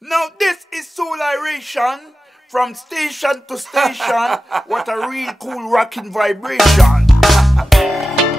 Now this is Soul Iration from station to station. what a real cool rocking vibration.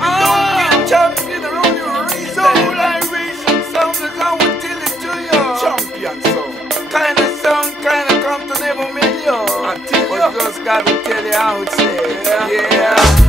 ah, champion around your Soul Iration sound as I would tell it to you. Champion sound. Kind of sound, kind of come to never million. I tell but you. just gotta tell you how it's. Yeah. yeah.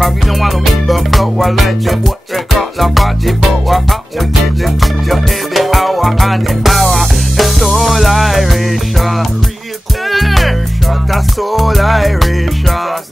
Cause we don't wanna weave a flower like your boy record la party power And we did it to your every hour and the hour. The soul iration Real cool version That's soul iration uh.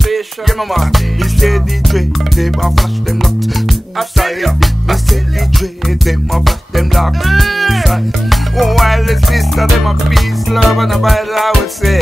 Yeah mama. He said the Dre They a flash them not two side. Me said the Dre They a flash them like two side. Oh while the sister them a peace love and a Bible I would say.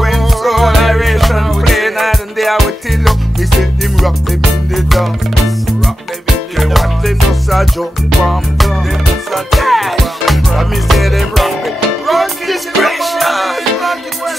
When soul iration play night and day I would tell me say them rock them in the dance. Rock them in the dance. What them just a jump from Them just a jump And me say them rock them. Rock discretion.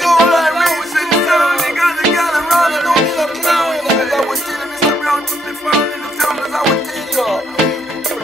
So I raise it down. They got the gal around and don't need a clown. As I was telling Mr. Brown to be found in the town as I would tell you.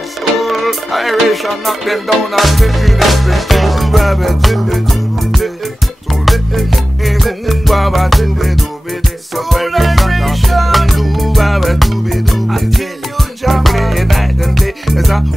Soul Irish and knock them down and take you them straight.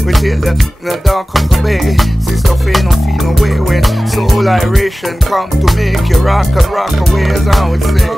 We tell you, the dark of the bay. Sister Faye no feel no way when soul iration come to make you rock and rock away as I would say.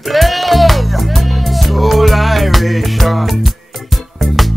Play soul iration.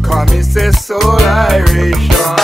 Come me say soul iration.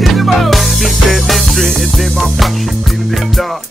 Me say the dread them a flash it in the dance.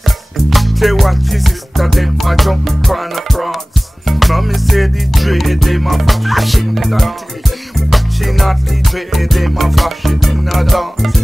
Say what is sister them a jump on a France. Now me say the dread them a flash in the dance. She not the trade, them a flash it in a dance.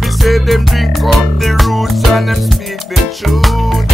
Me say them drink up the roots and them speak the truth.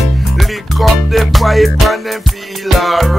Lick up the pipe and them feel alright.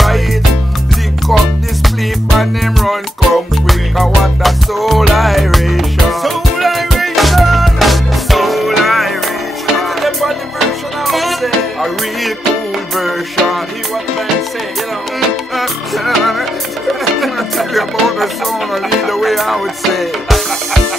Way I would say.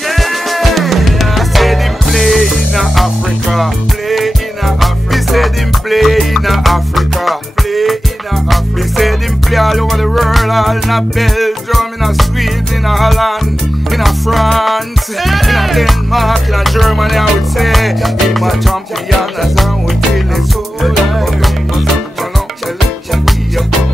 yeah. He said him play in Africa. Play in Africa. He said him play in Africa. Play in Africa. He said him play all over the world. All in a Belgium, in a Sweden, in a Holland, in a France, in a Denmark, in a Germany. I would say him a champion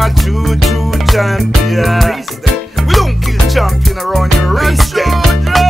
a true, true champion. We don't kill champion around here, race them.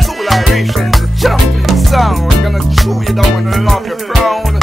Soul Iration is a champion sound. We're gonna chew you down and knock your crown.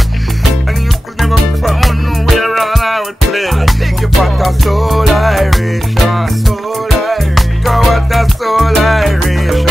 And you could never found nowhere I would play. Take you back to Soul Iration. Solaration. Go what the Soul Iration.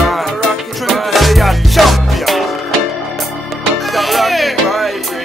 True to say a champion.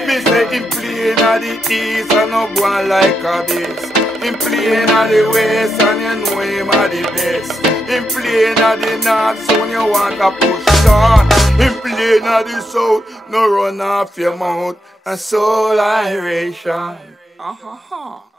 Me say him playing at the east and no one like a beast. Him playing at the west and you know him at the best. Him playing at the north so you want to push on. Him playing at the south, no run off your mouth. And soul iration. Uh-huh.